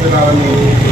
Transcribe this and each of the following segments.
Pagkakaroon ng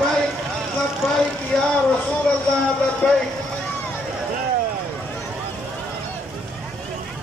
لبيك لبيك يا رسول الله لبيك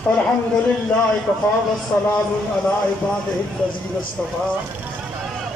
الحمد لله كفى والسلام على عباده الذين اصطفى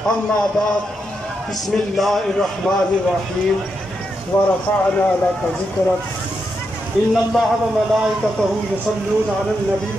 أما بعد، بسم الله الرحمن الرحيم ورفعنا لك ذكرك إن الله وملائكته يصلون على النبي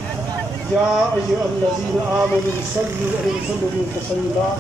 يا أيها الذين آمنوا صلوا عليه وسلموا تسليما.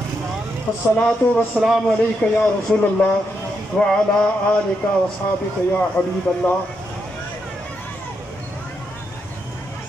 الصلاة والسلام عليك يا رسول الله وعلى آلك وأصحابك يا حبيب الله.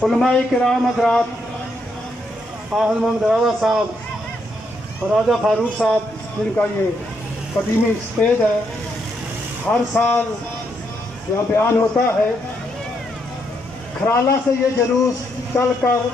علماء کرام حضرات آحد محمد راجہ صاحب اور راجہ فاروق صاحب، جن کا یہ قدیمی اسٹیج ہے، ہر سال یہاں بیان ہوتا ہے کھرالا سے یہ جلوس چل کر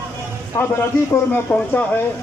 اب ردی پور میں پہنچا ہے۔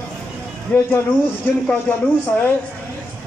یہ جلوس جن کا جلوس ہے،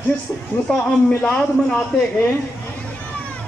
جس جن کا ہم میلاد مناتے ہیں،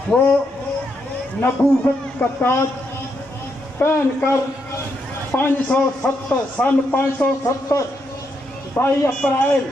وہ نبوت کا تاج پہن کر پانچ سو ستر، سن پانچ سو ستر بائی اپریل،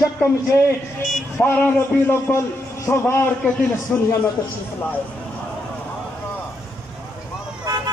یکم جیٹ بارہ ربی الاول، سوار کے دن اس دنیا میں تشریف لائے۔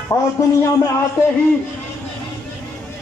اور دنیا میں آتے ہی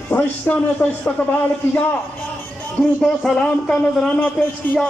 فرشتوں نے تو استقبال کیا، درود و سلام کا نذرانہ پیش کیا،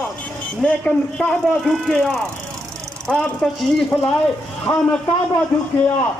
لیکن کعبہ جھک گیا۔ آپ تشریف لائے، خانہ کعبہ جھک گیا۔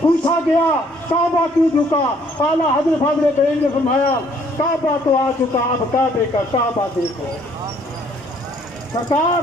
پوچھا گیا، کعبہ کیوں جھکا؟ اعلیٰ حضرت حضرت بریل نے فرمایا، کعبہ تو آ چکا، اب کعبے کا کعبہ دیکھو۔ سرکار،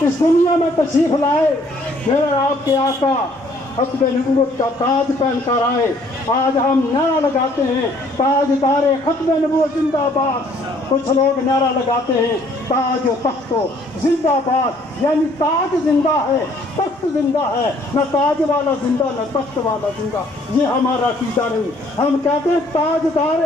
اس دنیا میں تشریف لائے، میرے آپ کے آقا ختم نبوت کا تاج پہن کر آئے آج ہم نعرہ لگاتے ہیں۔ تاج دار ختم نبوت زندہ باد۔ کچھ لوگ نعرہ لگاتے ہیں۔ تاج و تخت و زندہ باد۔ یعنی تاج زندہ ہے، تخت زندہ ہے۔ نہ تاج والا زندہ، نہ تخت والا زندہ۔ یہ ہمارا عقیدہ نہیں۔ ہم کہتے ہیں تاج دار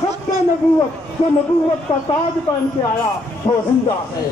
ختم نبوت۔ جو نبوت کا تاج پہن کے آیا، وہ زندہ ہے۔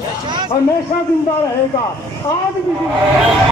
ہمیشہ زندہ رہے گا۔ آج بھی زندہ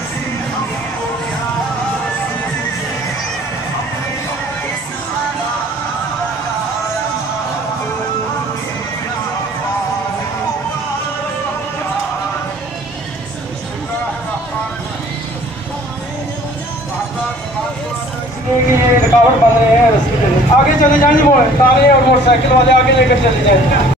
یہ رکاوٹ بن رہے ہیں آگے چلے جائیں جی وہ کاریں اور موٹر سائیکل والے آگے لے کر چلے جائیں۔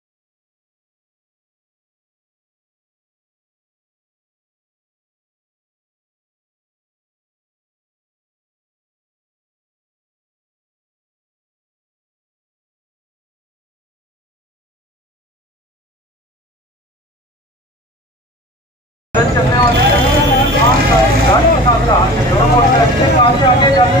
چلنے والے گاڑی کے ساتھ رہا ہے موٹر سائیکل آگے آگے جانے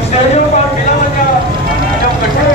اسٹیجوں کا بنا وجہ جب کٹھے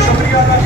شکریہ ادا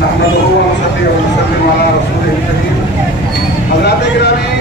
نحمده ونصلي ونسلم على رسوله الكريم حضرات گرامی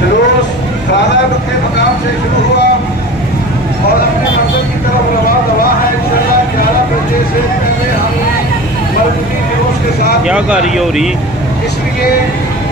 جلوس خانہ کے مقام سے شروع ہوا اور اپنے مقصد کی طرف روا دوا ہے انشاءاللہ گیارہ بجے سے پہلے ہم مرکزی جلوس کے ساتھ کیا کاری ہو رہی؟ اس لیے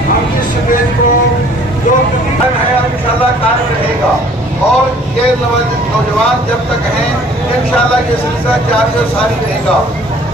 ہم اس سٹیج کو جو کنڈیشن ہے انشاءاللہ قائم رہے گا۔ اور یہ نوجوان جب تک ہیں انشاءاللہ یہ سلسلہ جاری اور ساری رہے گا۔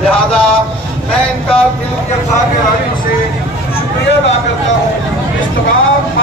لہذا میں ان کا دل کے خاکرانی سے شکریہ ادا کرتا ہوں۔ اس تمام مارکیٹ کی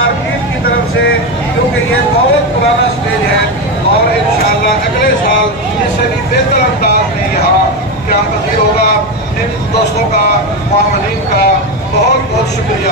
طرف سے، کیونکہ یہ بہت پرانا سٹیج ہے اور انشاءاللہ اگلے سال اس سے بھی بہتر انداز میں یہاں کیا پذیر ہوگا۔ ان دوستوں کا معاملین کا بہت بہت شکریہ۔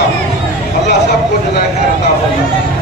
اللہ سب کو جزائے خیر عطا فرمائے۔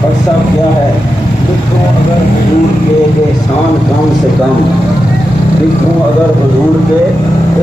فلسفہ کیا ہے؟ لکھوں اگر حضور کے احسان کم سے کم، لکھوں اگر حضور کے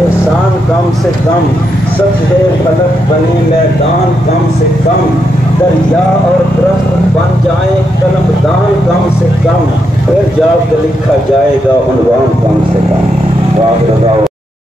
احسان کم سے کم سچ ہے فلک بنے میدان کم سے کم، دریا اور درخت بن جائیں، قلم دان کم سے کم، پھر جا کے لکھا جائے گا عنوان کم سے کم۔ واہ